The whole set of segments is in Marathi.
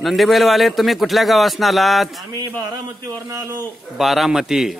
नंदीबैलवाले तुम्ही कुठल्या गावासन आलात? आम्ही बारामतीवरनं आलो. बारामती.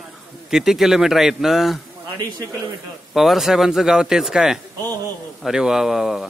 किती किलोमीटर आहेत ना अडीचशे किलोमीटर. पवार साहेबांचं गाव तेच काय? हो हो हो. अरे वा वा वा वा.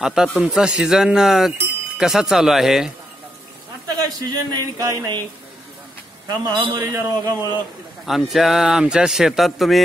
आता तुमचा सीझन कसा चालू आहे? आता काय सीजन नाही काही नाही. ह्या महामारीच्या रोगामुळं आमच्या आमच्या शेतात तुम्ही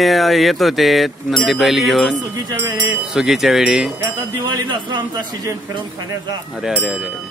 येत होते नंदी बैल घेऊन. सुगीच्या वेळेस सुगीच्या वेळी. आता दिवाळी दसरा आमचा सीजन फिरून खाण्याचा. अरे अरे अरे अरे.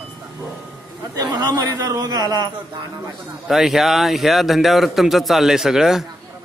आता ते महामारीचा रोग आला. तर ह्या ह्या धंद्यावर तुमचं चाललंय सगळं?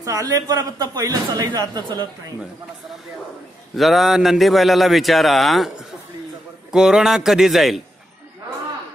चालले पर आता पहिलं चालायचं आता चलत नाही. जरा नंदी बैलाला विचारा. कोरोना कधी जाईल?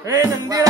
हे नंदी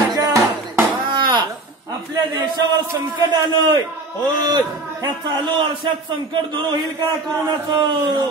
आपल्या देशावर संकट आलंय. होय. ह्या चालू वर्षात संकट दूर होईल का कोरोनाचं?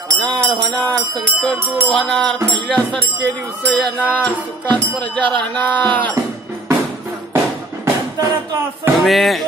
होणार होणार. संकट दूर होणार. पहिल्यासारखे दिवस येणार. सुखात प्रजा राहणार. तुम्ही.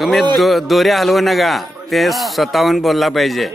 तुम्ही दो- दोऱ्या हलवू नका. ते स्वतःहून बोलला पाहिजे.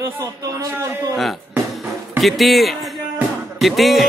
हा. किती किती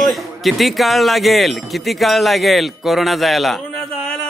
किती काळ लागेल? किती काळ लागेल कोरोना जायला?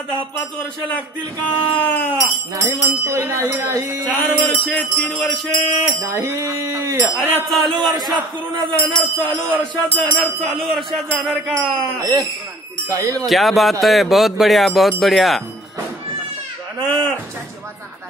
जायला दहा पाच वर्ष लागतील का? नाही म्हणतोय नाही नाही. चार वर्षे तीन वर्षे. नाही. अरे चालू वर्षात कोरोना जाणार चालू वर्षात जाणार चालू वर्षात जाणार का? म्हणतोय, क्या बात है बहुत बढ़िया बहुत बढ़िया. जाणार.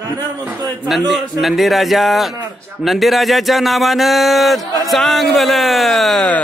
जाणार म्हणतोय चालू नंदी राजा जाणार. नंदी राजाच्या नावानं चांग भलं